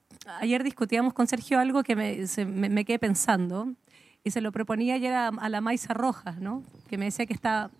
Ayer discutíamos con Sergio algo que me, quedé pensando y se lo proponía ayer a, a la Maisa Rojas, ¿no? que me decía que está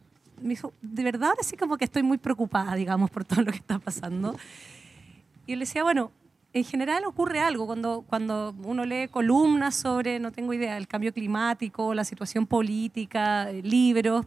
me dijo, de verdad, así como que estoy muy preocupada, digamos, por todo lo que está pasando. Y él decía, bueno, en general ocurre algo cuando, cuando uno lee columnas sobre, no tengo idea, el cambio climático, la situación política, eh, libros.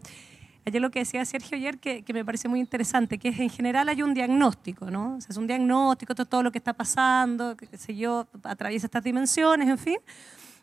Ayer lo que decía Sergio ayer, que, que, me parece muy interesante, que es en general hay un diagnóstico, ¿no? Es un diagnóstico de todo lo que está pasando, qué sé yo, atraviesa estas dimensiones, en fin.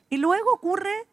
Y luego ocurre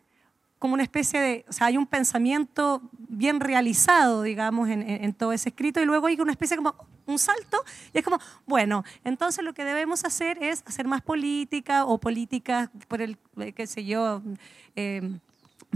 como una especie de, o sea, hay un pensamiento bien realizado, digamos, en, todo ese escrito, y luego hay una especie como un salto, y es como, bueno, entonces lo que debemos hacer es hacer más política o política por el, eh, qué sé yo, eh,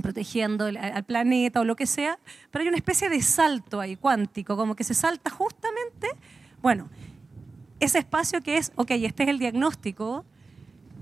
protegiendo al planeta o lo que sea, pero hay una especie de salto ahí cuántico, como que se salta justamente, bueno, ese espacio que es, ok, este es el diagnóstico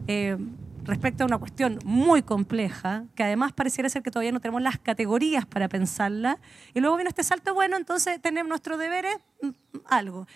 eh, respecto a una cuestión muy compleja, que además pareciera ser que todavía no tenemos las categorías para pensarla, y luego viene este salto, bueno, entonces tenemos nuestro deber es mm, algo.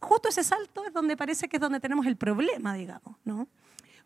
Justo ese salto es donde parece que es donde tenemos el problema, digamos, ¿no?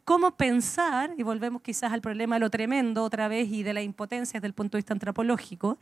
Cómo pensar, y volvemos quizás al problema de lo tremendo otra vez y de la impotencia desde el punto de vista antropológico,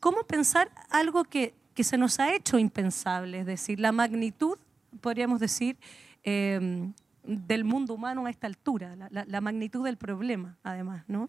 cómo pensar algo que, que se nos ha hecho impensable, es decir, la magnitud, podríamos decir, eh, del mundo humano a esta altura, la, la, magnitud del problema, además, ¿no?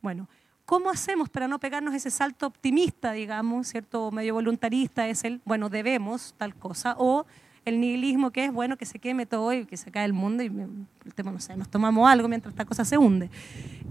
Bueno, ¿cómo hacemos para no pegarnos ese salto optimista, digamos, cierto, medio voluntarista, es el, bueno, debemos tal cosa, o el nihilismo que es bueno que se queme todo y que se cae el mundo y no sé, nos tomamos algo mientras esta cosa se hunde.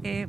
Eh,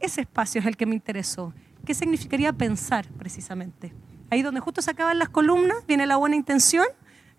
ese espacio es el que me interesó. ¿Qué significaría pensar precisamente? Ahí donde justo se acaban las columnas, viene la buena intención,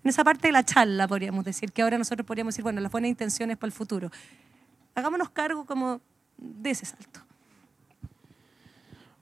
en esa parte de la charla podríamos decir, que ahora nosotros podríamos decir, bueno, las buenas intenciones para el futuro. Hagámonos cargo como de ese salto.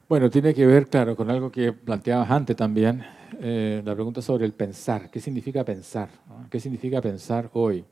Bueno, tiene que ver, claro, con algo que planteabas antes también, eh, la pregunta sobre el pensar. ¿Qué significa pensar? ¿Qué significa pensar hoy?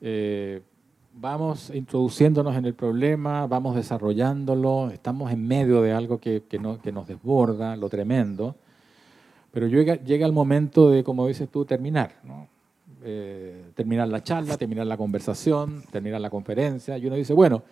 Eh, vamos introduciéndonos en el problema, vamos desarrollándolo, estamos en medio de algo que, que, no, que nos desborda, lo tremendo, pero llega, llega, el momento de, como dices tú, terminar. Eh, terminar la charla, terminar la conversación, terminar la conferencia, y uno dice, bueno,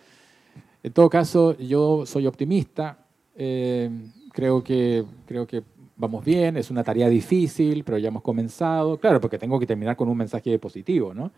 en todo caso, yo soy optimista, creo, que, creo que vamos bien, es una tarea difícil, pero ya hemos comenzado. Claro, porque tengo que terminar con un mensaje positivo, ¿no?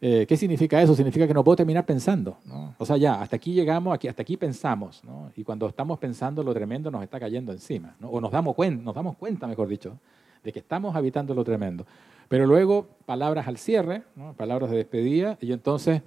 Eh, ¿Qué significa eso? Significa que no puedo terminar pensando. ¿no? O sea, ya, hasta aquí llegamos, aquí, hasta aquí pensamos. ¿no? Y cuando estamos pensando, lo tremendo nos está cayendo encima. O nos damos, cuenta, nos damos cuenta, mejor dicho, de que estamos habitando lo tremendo. Pero luego, palabras al cierre, palabras de despedida, y entonces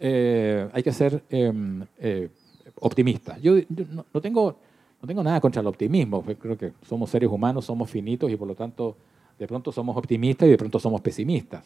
eh, hay que ser em, eh, optimistas. Yo, no, tengo no tengo nada contra el optimismo, creo que somos seres humanos, somos finitos y por lo tanto de pronto somos optimistas y de pronto somos pesimistas.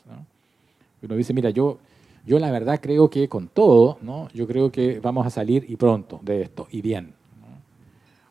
Uno dice, mira, yo, yo la verdad creo que con todo, ¿no? yo creo que vamos a salir y pronto de esto, y bien.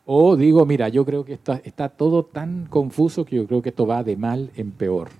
O digo, mira, yo creo que está, está todo tan confuso que yo creo que esto va de mal en peor.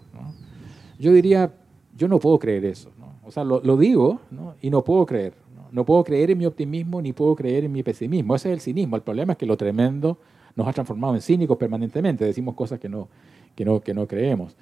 Yo diría, yo no puedo creer eso. O sea, lo, lo digo y no puedo creer. No puedo creer en mi optimismo ni puedo creer en mi pesimismo. Ese es el cinismo. El problema es que lo tremendo nos ha transformado en cínicos permanentemente. Decimos cosas que no, que no, que no creemos.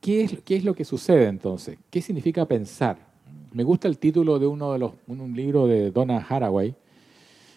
¿Qué es, ¿Qué es lo que sucede entonces? ¿Qué significa pensar? Me gusta el título de uno de los, un libro de Donna Haraway,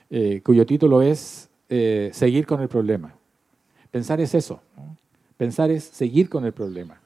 eh, cuyo título es eh, Seguir con el problema. Pensar es eso. Pensar es seguir con el problema.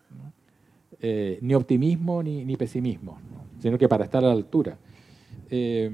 Eh, ni optimismo ni, ni pesimismo, sino que para estar a la altura. Eh,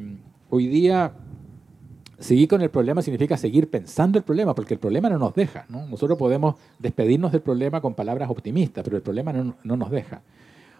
hoy día seguir con el problema significa seguir pensando el problema, porque el problema no nos deja. ¿no? Nosotros podemos despedirnos del problema con palabras optimistas, pero el problema no, no, nos deja.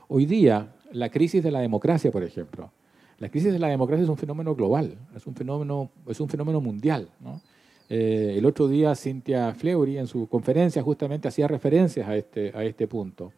Hoy día, la crisis de la democracia, por ejemplo, la crisis de la democracia es un fenómeno global, es un fenómeno, es un fenómeno mundial. Eh, el otro día, Cynthia Fleury, en su conferencia, justamente hacía referencias a este, a este punto.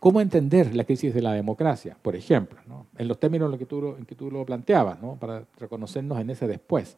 ¿Cómo entender la crisis de la democracia, por ejemplo? En los términos en, que tú, lo planteabas, para reconocernos en ese después.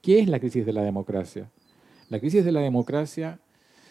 ¿Qué es la crisis de la democracia? La crisis de la democracia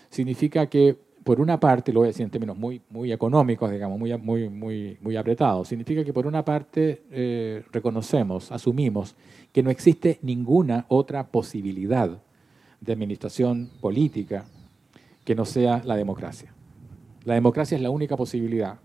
significa que, por una parte, lo voy a decir en términos muy, económicos, digamos, muy apretados, significa que por una parte eh, reconocemos, asumimos que no existe ninguna otra posibilidad de administración política que no sea la democracia. La democracia es la única posibilidad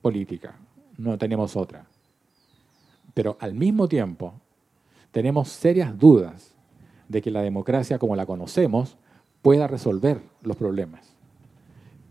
política, no tenemos otra. Pero al mismo tiempo tenemos serias dudas de que la democracia como la conocemos pueda resolver los problemas.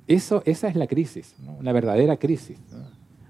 Eso, esa es la crisis, una verdadera crisis.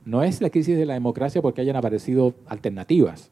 ¿no? es la crisis de la democracia porque hayan aparecido alternativas.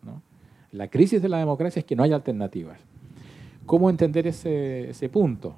La crisis de la democracia es que no hay alternativas. ¿Cómo entender ese, punto?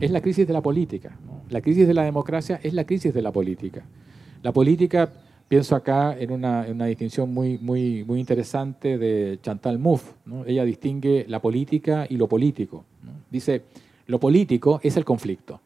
Es la crisis de la política. La crisis de la democracia es la crisis de la política. La política, pienso acá en una, distinción muy, muy, muy interesante de Chantal Mouffe. Ella distingue la política y lo político. Dice, lo político es el conflicto.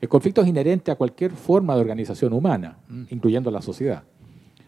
El conflicto es inherente a cualquier forma de organización humana, incluyendo la sociedad.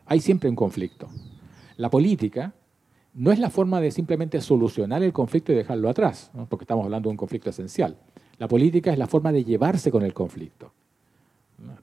Hay siempre un conflicto. La política no es la forma de simplemente solucionar el conflicto y dejarlo atrás, porque estamos hablando de un conflicto esencial. La política es la forma de llevarse con el conflicto.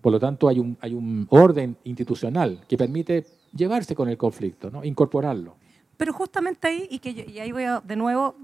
Por lo tanto, hay un, orden institucional que permite llevarse con el conflicto, ¿no? incorporarlo. Pero justamente ahí, y, que y ahí voy a de nuevo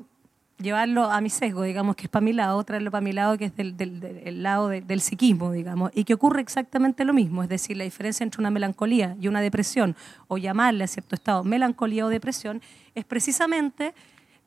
llevarlo a mi sesgo, digamos, que es para mi lado, traerlo para mi lado, que es del, del, lado del psiquismo, digamos, y que ocurre exactamente lo mismo, es decir, la diferencia entre una melancolía y una depresión, o llamarle a cierto estado melancolía o depresión, es precisamente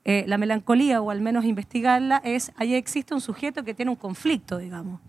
eh, la melancolía, o al menos investigarla, es, ahí existe un sujeto que tiene un conflicto, digamos.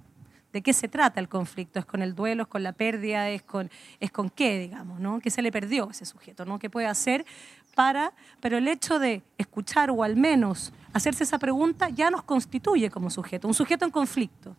¿De qué se trata el conflicto? ¿Es con el duelo, es con la pérdida, es con, es con qué, digamos, ¿no? ¿Qué se le perdió a ese sujeto, ¿no? ¿Qué puede hacer para, pero el hecho de escuchar o al menos hacerse esa pregunta ya nos constituye como sujeto, un sujeto en conflicto,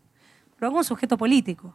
luego un sujeto político.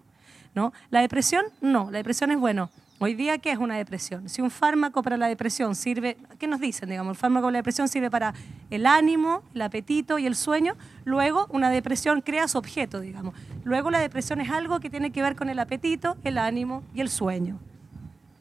¿no? La depresión, no, la depresión es bueno. Hoy día, ¿qué es una depresión? Si un fármaco para la depresión sirve, ¿qué nos dicen? Digamos, el fármaco para la depresión sirve para el ánimo, el apetito y el sueño, luego una depresión crea su objeto, digamos. Luego la depresión es algo que tiene que ver con el apetito, el ánimo y el sueño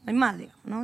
hay más, digamos, ¿no?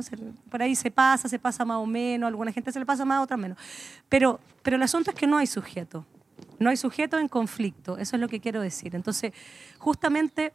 Por ahí se pasa, se pasa más o menos, alguna gente se le pasa más, a otra menos. Pero, pero el asunto es que no hay sujeto. No hay sujeto en conflicto, eso es lo que quiero decir. Entonces, justamente,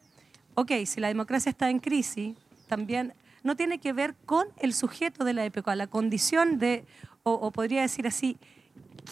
ok, si la democracia está en crisis, también no tiene que ver con el sujeto de la época, la condición de, o, podría decir así,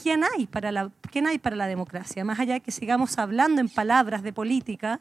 ¿quién hay, para la, ¿quién hay para la democracia? Más allá de que sigamos hablando en palabras de política,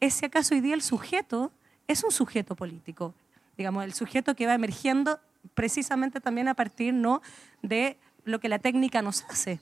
¿es si acaso hoy día el sujeto es un sujeto político? digamos, el sujeto que va emergiendo precisamente también a partir ¿no? de lo que la técnica nos hace,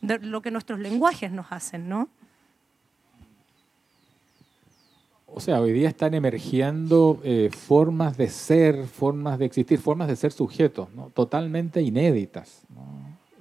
de lo que nuestros lenguajes nos hacen, ¿no? O sea, hoy día están emergiendo eh, formas de ser, formas de existir, formas de ser sujetos, ¿no? totalmente inéditas.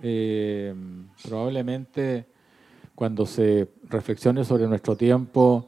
Eh, probablemente cuando se reflexione sobre nuestro tiempo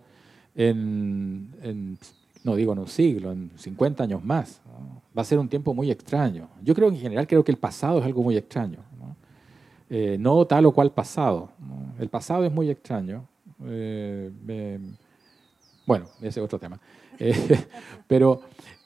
en, no digo en un siglo, en 50 años más. Va a ser un tiempo muy extraño. Yo creo que en general creo que el pasado es algo muy extraño. No, eh, tal o cual pasado. El pasado es muy extraño. Bueno, ese es otro tema. Eh, pero,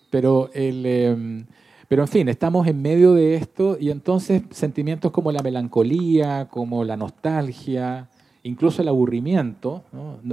pero, el, em, pero en fin, estamos en medio de esto y entonces sentimientos como la melancolía, como la nostalgia, incluso el aburrimiento,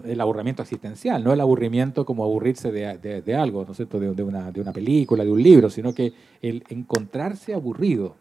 el aburrimiento existencial, no el aburrimiento como aburrirse de, algo, ¿no es cierto? De, una, de, una, película, de un libro, sino que el encontrarse aburrido,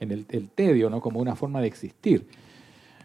en el, tedio, ¿no? como una forma de existir.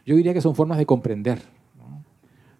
Yo diría que son formas de comprender.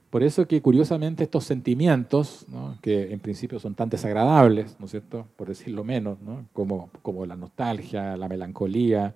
Por eso que curiosamente estos sentimientos, que en principio son tan desagradables, ¿no es cierto? por decirlo menos, como, como la nostalgia, la melancolía,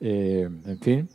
eh, en fin,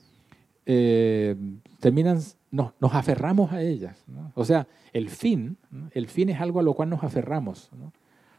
eh, terminan, nos, nos, aferramos a ellas. O sea, el fin, el fin es algo a lo cual nos aferramos.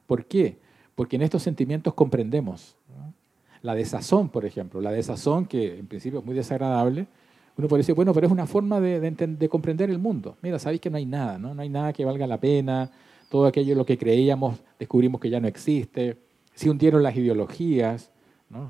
¿Por qué? Porque en estos sentimientos comprendemos. La desazón, por ejemplo, la desazón que en principio es muy desagradable, uno puede decir, bueno, pero es una forma de, de, comprender el mundo. Mira, sabéis que no hay nada, ¿no? no hay nada que valga la pena, todo aquello lo que creíamos descubrimos que ya no existe, se hundieron las ideologías,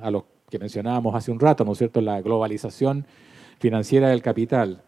a lo que mencionábamos hace un rato, ¿no es cierto? La globalización financiera del capital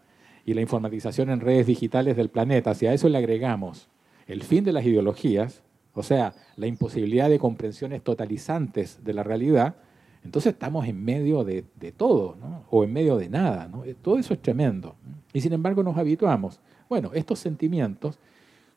y la informatización en redes digitales del planeta, si a eso le agregamos el fin de las ideologías, o sea, la imposibilidad de comprensiones totalizantes de la realidad, entonces estamos en medio de, todo, ¿no? o en medio de nada. ¿no? Todo eso es tremendo. Y sin embargo nos habituamos. Bueno, estos sentimientos,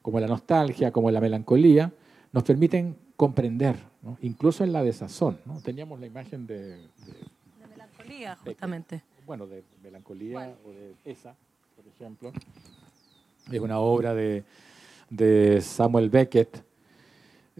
como la nostalgia, como la melancolía, nos permiten comprender, incluso en la desazón. ¿no? Teníamos la imagen de... de la melancolía, justamente bueno, de melancolía o de esa, por ejemplo. Es una obra de, Samuel Beckett,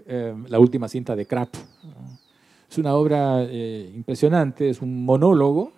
em, la última cinta de Krapp. Es una obra eh, impresionante, es un monólogo.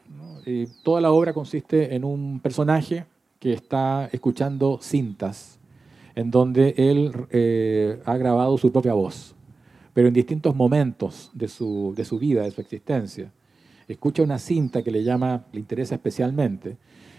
Y toda la obra consiste en un personaje que está escuchando cintas en donde él eh, ha grabado su propia voz, pero en distintos momentos de su, de su vida, de su existencia escucha una cinta que le llama, le interesa especialmente.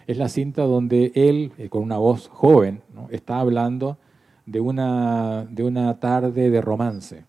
Es la cinta donde él, eh, con una voz joven, está hablando de una, de una tarde de romance.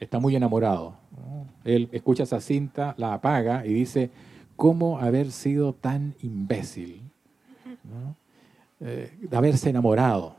Está muy enamorado. Él escucha esa cinta, la apaga y dice, ¿cómo haber sido tan imbécil? Eh, de haberse enamorado.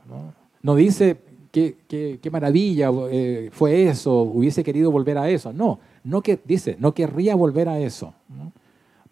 No, dice, qué, qué, maravilla eh, fue eso, hubiese querido volver a eso. No, no que, dice, no querría volver a eso.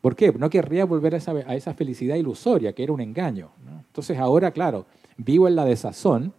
¿Por qué? No querría volver a esa, a esa, felicidad ilusoria, que era un engaño. Entonces ahora, claro, vivo en la desazón,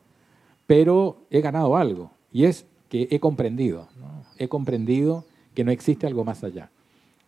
pero he ganado algo, y es que he comprendido, he comprendido que no existe algo más allá.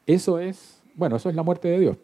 Eso es, bueno, eso es la muerte de Dios.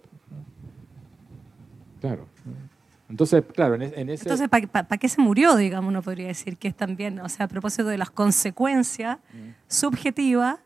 Claro. Entonces, claro, en, ese... Entonces, ¿para qué se murió, digamos, uno podría decir? Que es también, o sea, a propósito de las consecuencias mm. subjetivas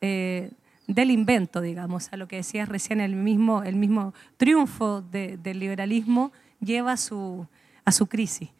eh, del invento, digamos, a lo que decías recién, el mismo, el mismo triunfo del liberalismo lleva a su, a su crisis.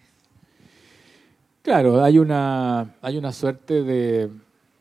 Claro, hay una, hay una suerte de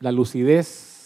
la lucidez,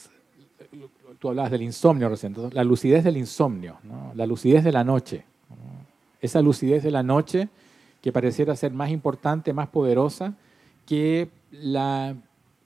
tú hablabas del insomnio recién, la lucidez del insomnio, la lucidez de la noche esa lucidez de la noche que pareciera ser más importante, más poderosa que la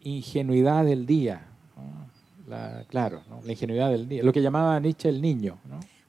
ingenuidad del día. claro, la ingenuidad del día, lo que llamaba Nietzsche el niño.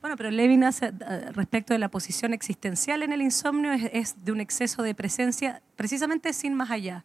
Bueno, pero Levin hace, eh, respecto de la posición existencial en el insomnio es, de un exceso de presencia, precisamente sin más allá.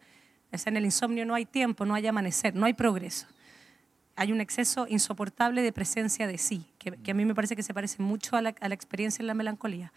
Es en el insomnio no hay tiempo, no hay amanecer, no hay progreso. Hay un exceso insoportable de presencia de sí, que, a mí me parece que se parece mucho a la, experiencia en la melancolía.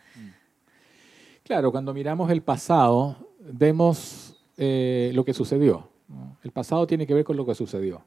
Claro, cuando miramos el pasado, vemos eh, lo que sucedió. El pasado tiene que ver con lo que sucedió.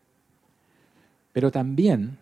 Pero también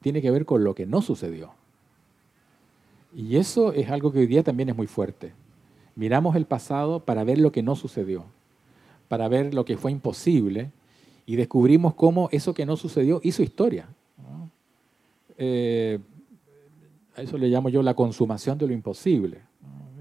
tiene que ver con lo que no sucedió. Y eso es algo que hoy día también es muy fuerte. Miramos el pasado para ver lo que no sucedió, para ver lo que fue imposible y descubrimos cómo eso que no sucedió hizo historia. Eh, a eso le llamo yo la consumación de lo imposible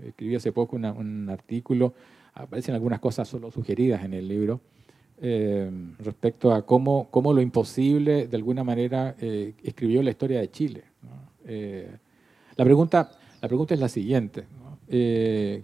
escribí hace poco un artículo, aparecen algunas cosas solo sugeridas en el libro, eh, respecto a cómo, cómo, lo imposible de alguna manera eh, escribió la historia de Chile. La, pregunta, la pregunta es la siguiente,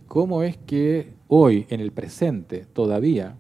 ¿cómo es que hoy, en el presente, todavía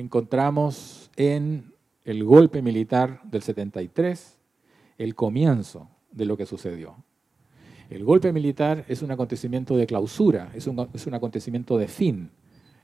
encontramos en el golpe militar del 73 el comienzo de lo que sucedió? El golpe militar es un acontecimiento de clausura, es un, es un acontecimiento de fin,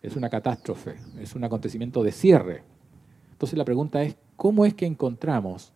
es una catástrofe, es un acontecimiento de cierre. Entonces la pregunta es, ¿cómo es que encontramos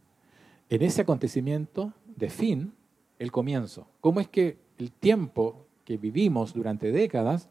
en ese acontecimiento de fin el comienzo? ¿Cómo es que el tiempo que vivimos durante décadas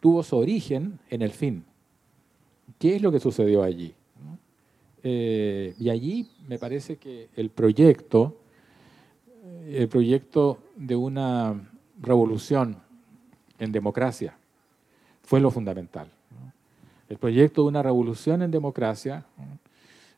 tuvo su origen en el fin? ¿Qué es lo que sucedió allí? Eh, y allí me parece que el proyecto el proyecto de una revolución en democracia fue lo fundamental. El proyecto de una revolución en democracia,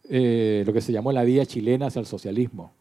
eh, lo que se llamó la vía chilena hacia el socialismo.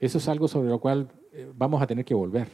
Eso es algo sobre lo cual eh, vamos a tener que volver.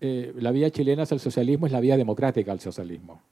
Eh, la vía chilena hacia el socialismo es la vía democrática al socialismo.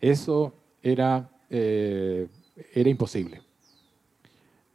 Eso era, era imposible.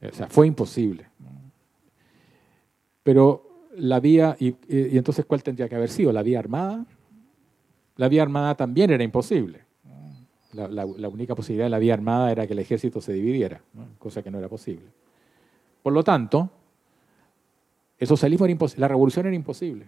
O sea, fue imposible. Pero la vía, y, entonces ¿cuál tendría que haber sido? ¿La vía armada? La vía armada también era imposible. La, única posibilidad de la vía armada era que el ejército se dividiera, cosa que no era posible. Por lo tanto, el socialismo era imposible, la revolución era imposible.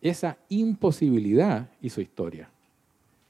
Esa imposibilidad hizo historia.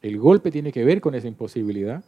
El golpe tiene que ver con esa imposibilidad,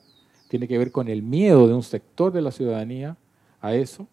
tiene que ver con el miedo de un sector de la ciudadanía a eso,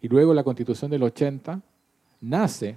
y luego la constitución del 80 nace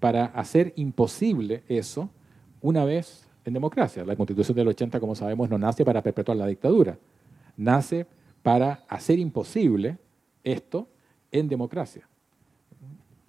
para hacer imposible eso una vez en democracia. La constitución del 80, como sabemos, no nace para perpetuar la dictadura, nace para hacer imposible esto en democracia.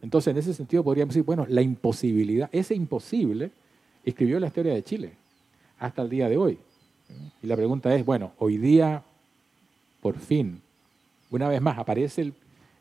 Entonces, en ese sentido podríamos decir, bueno, la imposibilidad, ese imposible escribió la historia de Chile hasta el día de hoy. Y la pregunta es, bueno, hoy día, por fin, una vez más, aparece el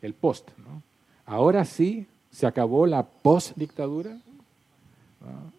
el post. Ahora sí se acabó la post-dictadura,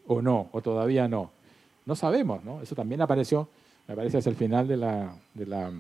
o no, o todavía no. No sabemos, ¿no? Eso también apareció, me parece, hacia el final de la, de la,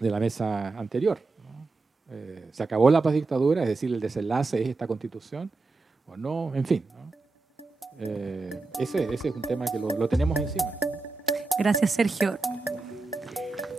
de la mesa anterior. Eh, se acabó la post-dictadura, es decir, el desenlace es esta constitución, o no, en fin. Eh, ese, ese, es un tema que lo, lo tenemos encima. Gracias, Sergio.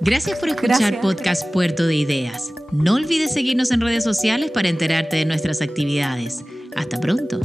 Gracias por escuchar Podcast Puerto de Ideas. No olvides seguirnos en redes sociales para enterarte de nuestras actividades. Hasta pronto.